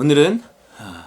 오늘은 아,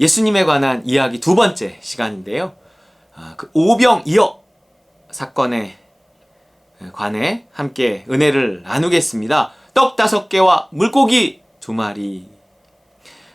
예수님에 관한 이야기 두 번째 시간인데요. 아, 그 오병 이어 사건에 관해 함께 은혜를 나누겠습니다. 떡 다섯 개와 물고기 두 마리.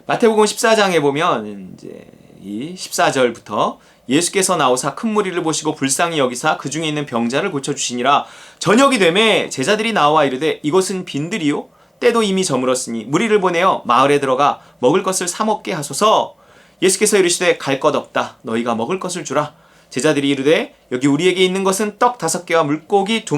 마태복음 14장에 보면 이제 이 14절부터 예수께서 나오사 큰 무리를 보시고 불쌍히 여기사 그 중에 있는 병자를 고쳐 주시니라 저녁이 되매 제자들이 나와 이르되 이것은 빈들이요 때도 이미 저물었으니 무리를 보내어 마을에 들어가 먹을 것을 사 먹게 하소서. 예수께서 이르시되 갈 것 없다. 너희가 먹을 것을 주라. 제자들이 이르되 여기 우리에게 있는 것은 떡 다섯 개와 물고기 두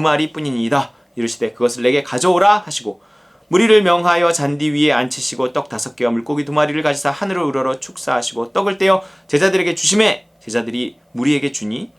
마리뿐이니이다. 이르시되 그것을 내게 가져오라 하시고 무리를 명하여 잔디 위에 앉히시고 떡 다섯 개와 물고기 두 마리를 가지사 하늘을 우러러 축사하시고 떡을 떼어 제자들에게 주심에 제자들이 무리에게 주니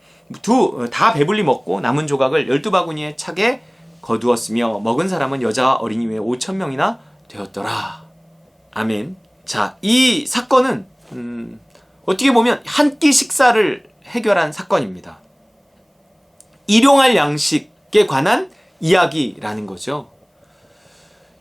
두 다 배불리 먹고 남은 조각을 열두 바구니에 차게 거두었으며 먹은 사람은 여자와 어린이 외에 오천 명이나 되었더라. 아멘. 자, 이 사건은 음, 어떻게 보면 한 끼 식사를 해결한 사건입니다. 일용할 양식에 관한 이야기라는 거죠.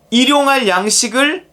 일용할 양식을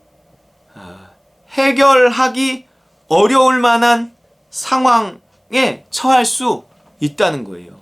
아, 해결하기 어려울 만한 상황에 처할 수 있다는 거예요.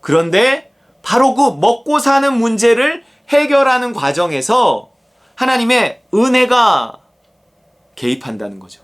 그런데 바로 그 먹고 사는 문제를 해결하는 과정에서 하나님의 은혜가 개입한다는 거죠.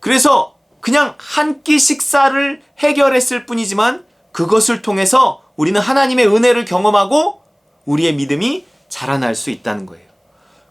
그래서 그냥 한 끼 식사를 해결했을 뿐이지만 그것을 통해서 우리는 하나님의 은혜를 경험하고 우리의 믿음이 자라날 수 있다는 거예요.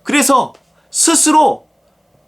그래서 스스로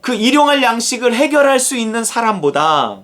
그 일용할 양식을 해결할 수 있는 사람보다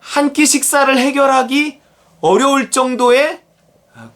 한 끼 식사를 해결하기 어려울 정도의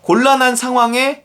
곤란한 상황에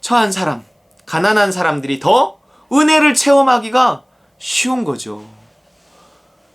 처한 사람, 가난한 사람들이 더 은혜를 체험하기가 쉬운 거죠.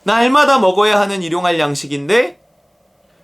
날마다 먹어야 하는 일용할 양식인데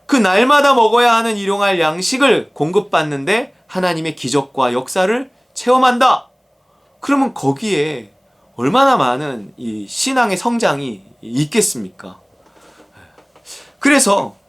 그 날마다 먹어야 하는 일용할 양식을 공급받는데 하나님의 기적과 역사를 체험한다. 그러면 거기에 얼마나 많은 이 신앙의 성장이 있겠습니까? 그래서 어,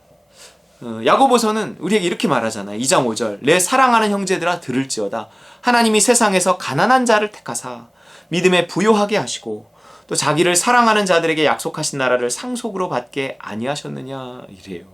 야고보서는 우리에게 이렇게 말하잖아요. 2장 5절. 내 사랑하는 형제들아 들을지어다. 하나님이 세상에서 가난한 자를 택하사 믿음에 부요하게 하시고 또 자기를 사랑하는 자들에게 약속하신 나라를 상속으로 받게 아니하셨느냐 이래요.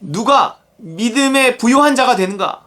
누가 믿음에 부요한 자가 되는가?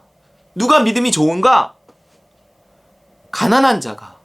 누가 믿음이 좋은가? 가난한 자가.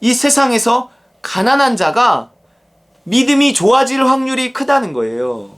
이 세상에서 가난한 자가 믿음이 좋아질 확률이 크다는 거예요.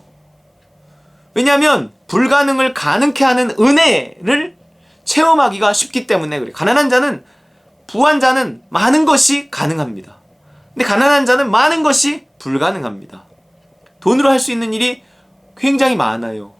왜냐하면 불가능을 가능케 하는 은혜를 체험하기가 쉽기 때문에 그래. 가난한 자는 부한 자는 많은 것이 가능합니다. 근데 가난한 자는 많은 것이 불가능합니다. 돈으로 할 수 있는 일이 굉장히 많아요.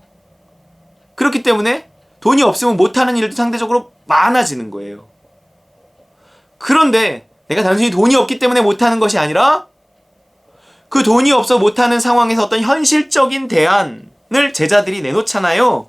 그렇기 때문에 돈이 없으면 못하는 일도 상대적으로 많아지는 거예요. 그런데 내가 단순히 돈이 없기 때문에 못하는 것이 아니라 그 돈이 없어 못하는 상황에서 어떤 현실적인 대안을 제자들이 내놓잖아요.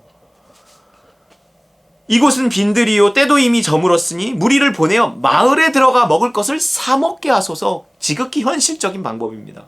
이곳은 빈들이요 때도 이미 저물었으니 무리를 보내어 마을에 들어가 먹을 것을 사 먹게 하소서 지극히 현실적인 방법입니다.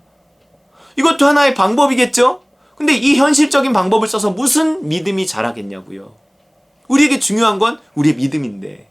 이것도 하나의 방법이겠죠? 근데 이 현실적인 방법을 써서 무슨 믿음이 자라겠냐고요. 우리에게 중요한 건 우리의 믿음인데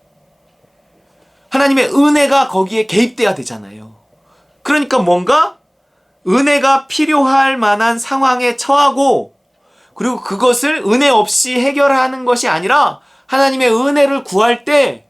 하나님의 은혜가 거기에 개입돼야 되잖아요. 그러니까 뭔가 은혜가 필요할 만한 상황에 처하고 그리고 그것을 은혜 없이 해결하는 것이 아니라 하나님의 은혜를 구할 때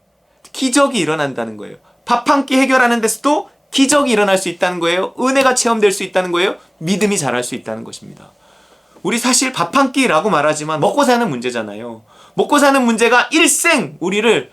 기적이 일어난다는 거예요. 밥 한 끼 해결하는 데서도 기적이 일어날 수 있다는 거예요. 은혜가 체험될 수 있다는 거예요. 믿음이 자랄 수 있다는 것입니다. 우리 사실 밥 한 끼라고 말하지만 먹고 사는 문제잖아요. 먹고 사는 문제가 일생 우리를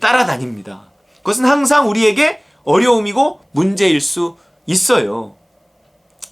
따라다닙니다. 그것은 항상 우리에게 어려움이고 문제일 수 있어요.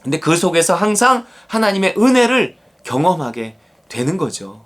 근데 그 속에서 항상 하나님의 은혜를 경험하게 되는 거죠.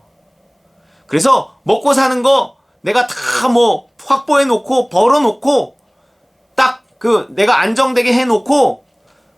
그래서 먹고 사는 거 내가 다 뭐 확보해 놓고 벌어 놓고 딱 그 내가 안정되게 해 놓고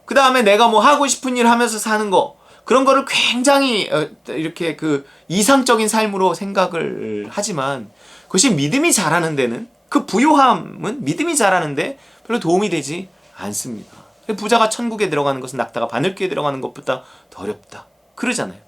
그 다음에 내가 뭐 하고 싶은 일 하면서 사는 거 그런 거를 굉장히 어, 이렇게 그 이상적인 삶으로 생각을 하지만 그것이 믿음이 자라는 데는 그 부요함은 믿음이 자라는데 별로 도움이 되지 않습니다. 부자가 천국에 들어가는 것은 낙타가 바늘귀에 들어가는 것보다 더 어렵다. 그러잖아요.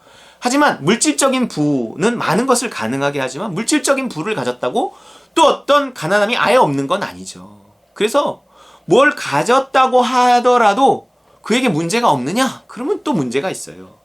하지만 물질적인 부는 많은 것을 가능하게 하지만 물질적인 부를 가졌다고 또 어떤 가난함이 아예 없는 건 아니죠. 그래서 뭘 가졌다고 하더라도 그에게 문제가 없느냐? 그러면 또 문제가 있어요.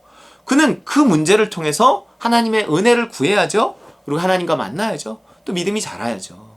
그는 그 문제를 통해서 하나님의 은혜를 구해야죠. 그리고 하나님과 만나야죠. 또 믿음이 자라야죠.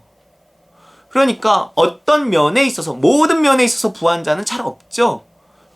그러니까 어떤 면에 있어서 모든 면에 있어서 부한 자는 잘 없죠.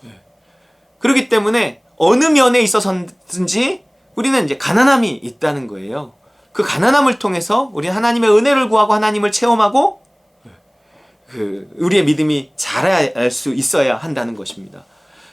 예. 그렇기 때문에 어느 면에 있어서든지 우리는 이제 가난함이 있다는 거예요. 그 가난함을 통해서 우리는 하나님의 은혜를 구하고 하나님을 체험하고 그 우리의 믿음이 자랄 수 있어야 한다는 것입니다.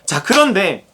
자, 그런데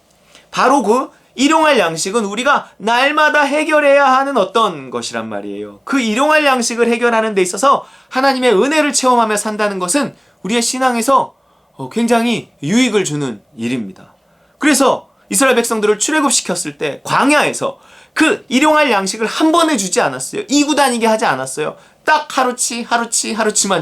바로 그 일용할 양식은 우리가 날마다 해결해야 하는 어떤 것이란 말이에요. 그 일용할 양식을 해결하는 데 있어서 하나님의 은혜를 체험하며 산다는 것은 우리의 신앙에서 어, 굉장히 유익을 주는 일입니다. 그래서 이스라엘 백성들을 출애굽시켰을 때 광야에서 그 일용할 양식을 한 번에 주지 않았어요. 이구 다니게 하지 않았어요. 딱 하루치 하루치 하루치만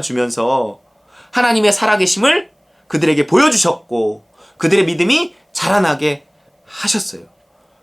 주면서 하나님의 살아계심을 그들에게 보여주셨고 그들의 믿음이 자라나게 하셨어요.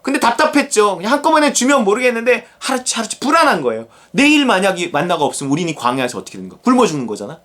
근데 답답했죠. 그냥 한꺼번에 주면 모르겠는데 하루치 하루치 불안한 거예요. 내일 만약에 만나가 없으면 우리는 이 광야에서 어떻게 되는 거야? 굶어 죽는 거잖아.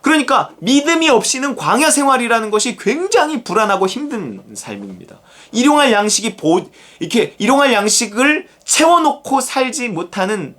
그러니까 믿음이 없이는 광야 생활이라는 것이 굉장히 불안하고 힘든 삶입니다. 일용할 양식이 보 이렇게 일용할 양식을 채워놓고 살지 못하는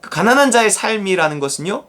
그 가난한 자의 삶이라는 것은요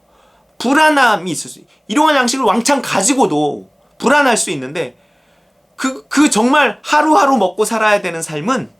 불안함이 있을 수. 일용할 양식을 왕창 가지고도 불안할 수 있는데 그, 그 정말 하루하루 먹고 살아야 되는 삶은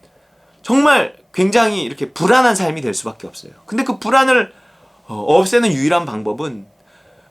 정말 굉장히 이렇게 불안한 삶이 될 수밖에 없어요. 근데 그 불안을 어, 없애는 유일한 방법은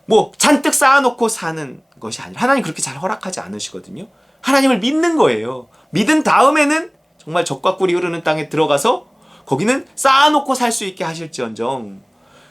뭐 잔뜩 쌓아놓고 사는 것이 아니라 하나님 그렇게 잘 허락하지 않으시거든요. 하나님을 믿는 거예요. 믿은 다음에는 정말 적과 꿀이 흐르는 땅에 들어가서 거기는 쌓아놓고 살 수 있게 하실지언정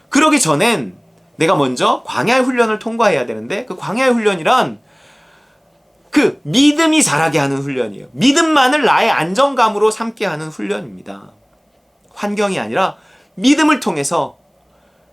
그러기 전엔 내가 먼저 광야의 훈련을 통과해야 되는데 그 광야의 훈련이란 그 믿음이 자라게 하는 훈련이에요. 믿음만을 나의 안정감으로 삼게 하는 훈련입니다. 환경이 아니라 믿음을 통해서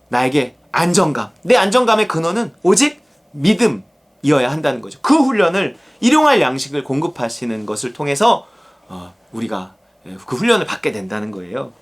나에게 안정감, 내 안정감의 근원은 오직 믿음이어야 한다는 거죠. 그 훈련을 일용할 양식을 공급하시는 것을 통해서 어, 우리가 그 훈련을 받게 된다는 거예요.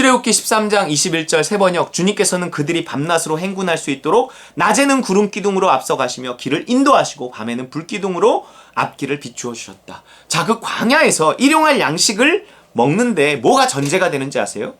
출애굽기 13장 21절 세 번역 주님께서는 그들이 밤낮으로 행군할 수 있도록 낮에는 구름 기둥으로 앞서 가시며 길을 인도하시고 밤에는 불 기둥으로 앞길을 비추어 주셨다. 자, 그 광야에서 일용할 양식을 먹는데 뭐가 전제가 되는지 아세요?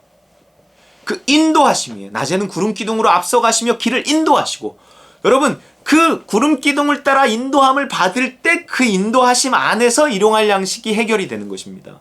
그 인도하심이에요. 낮에는 구름 기둥으로 앞서 가시며 길을 인도하시고 여러분 그 구름 기둥을 따라 인도함을 받을 때 그 인도하심 안에서 일용할 양식이 해결이 되는 것입니다.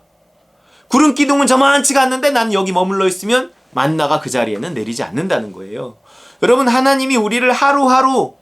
구름 기둥은 저만치 갔는데 난 여기 머물러 있으면 만나가 그 자리에는 내리지 않는다는 거예요. 여러분 하나님이 우리를 하루하루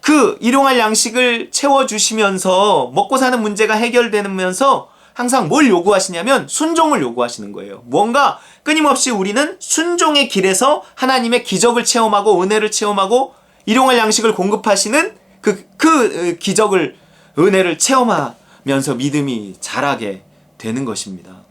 그 일용할 양식을 채워주시면서 먹고 사는 문제가 해결되면서 항상 뭘 요구하시냐면 순종을 요구하시는 거예요. 뭔가 끊임없이 우리는 순종의 길에서 하나님의 기적을 체험하고 은혜를 체험하고 일용할 양식을 공급하시는 그, 그 기적을, 은혜를 체험하면서 믿음이 자라게 되는 것입니다.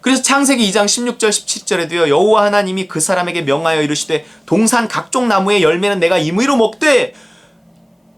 그래서 창세기 2장 16절 17절에도요. 여호와 하나님이 그 사람에게 명하여 이르시되 동산 각종 나무의 열매는 내가 임의로 먹되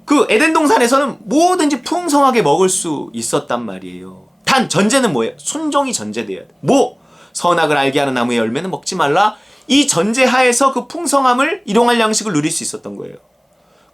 그 에덴 동산에서는 뭐든지 풍성하게 먹을 수 있었단 말이에요. 단 전제는 뭐예요? 순종이 전제돼야 돼. 뭐 선악을 알게 하는 나무의 열매는 먹지 말라. 이 전제 하에서 그 풍성함을 일용할 양식을 누릴 수 있었던 거예요.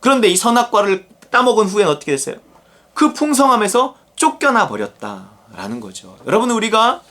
그런데 이 선악과를 따먹은 후엔 어떻게 됐어요? 그 풍성함에서 쫓겨나 버렸다라는 거죠. 여러분 우리가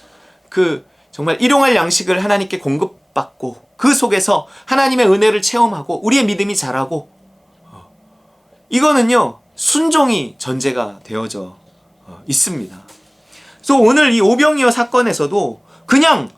그 정말 일용할 양식을 하나님께 공급받고 그 속에서 하나님의 은혜를 체험하고 우리의 믿음이 자라고 어, 이거는요 순종이 전제가 되어져 어, 있습니다. 그래서 오늘 이 오병이어 사건에서도 그냥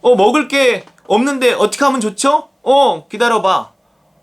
어 먹을 게 없는데 어떻게 하면 좋죠? 어 기다려봐.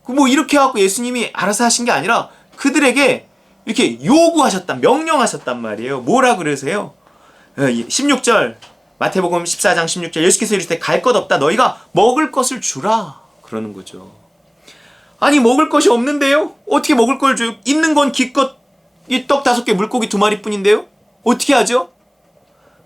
그뭐 이렇게 하고 예수님이 알아서 하신 게 아니라 그들에게 이렇게 요구하셨다, 명령하셨단 말이에요. 뭐라 그러세요? 16절, 마태복음 14장 16절, 예수께서 이르시되 갈 것 없다. 너희가 먹을 것을 주라. 그러는 거죠. 아니, 먹을 것이 없는데요? 어떻게 먹을 걸 줘요? 있는 건 기껏 이 떡 다섯 개, 물고기 두 마리 뿐인데요? 어떻게 하죠?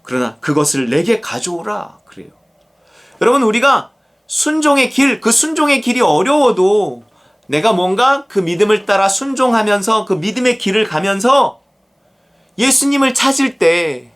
그러나 그것을 내게 가져오라. 그래요. 여러분, 우리가 순종의 길, 그 순종의 길이 어려워도 내가 뭔가 그 믿음을 따라 순종하면서 그 믿음의 길을 가면서 예수님을 찾을 때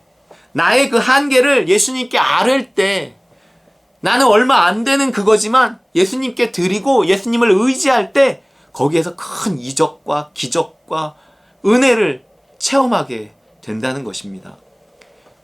나의 그 한계를 예수님께 아를 때 나는 얼마 안 되는 그거지만 예수님께 드리고 예수님을 의지할 때 거기에서 큰 이적과 기적과 은혜를 체험하게 된다는 것입니다.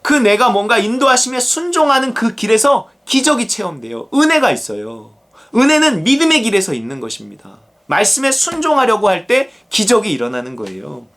그 내가 뭔가 인도하심에 순종하는 그 길에서 기적이 체험돼요. 은혜가 있어요. 은혜는 믿음의 길에서 있는 것입니다. 말씀에 순종하려고 할 때 기적이 일어나는 거예요.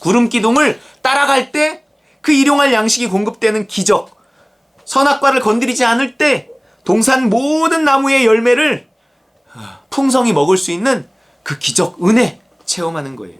구름 기둥을 따라갈 때 그 일용할 양식이 공급되는 기적. 선악과를 건드리지 않을 때 동산 모든 나무의 열매를 풍성히 먹을 수 있는 그 기적, 은혜 체험하는 거예요.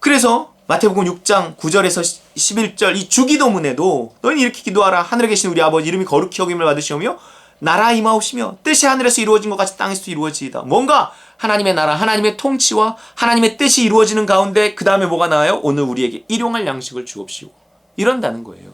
그래서 마태복음 6장 9절에서 11절 이 주기도문에도 너희는 이렇게 기도하라 하늘에 계신 우리 아버지 이름이 거룩히 여김을 받으시오며 나라 임하옵시며 뜻이 하늘에서 이루어진 것 같이 땅에서도 이루어지이다. 뭔가 하나님의 나라, 하나님의 통치와 하나님의 뜻이 이루어지는 가운데 그 다음에 뭐가 나와요? 오늘 우리에게 일용할 양식을 주옵시오. 이런다는 거예요.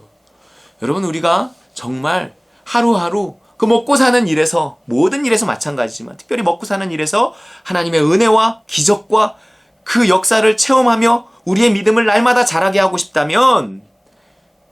여러분 우리가 정말 하루하루 그 먹고 사는 일에서 모든 일에서 마찬가지지만 특별히 먹고 사는 일에서 하나님의 은혜와 기적과 그 역사를 체험하며 우리의 믿음을 날마다 자라게 하고 싶다면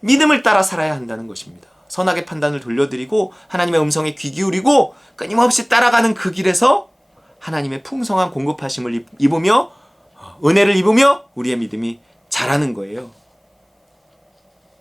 믿음을 따라 살아야 한다는 것입니다. 선악의 판단을 돌려드리고 하나님의 음성에 귀 기울이고 끊임없이 따라가는 그 길에서 하나님의 풍성한 공급하심을 입- 입으며 어, 은혜를 입으며 우리의 믿음이 자라는 거예요.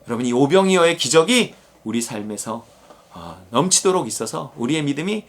여러분 이 오병이어의 기적이 우리 삶에서 어, 넘치도록 있어서 우리의 믿음이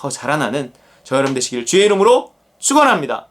더 자라나는 저 여러분 되시길 주의 이름으로 축원합니다.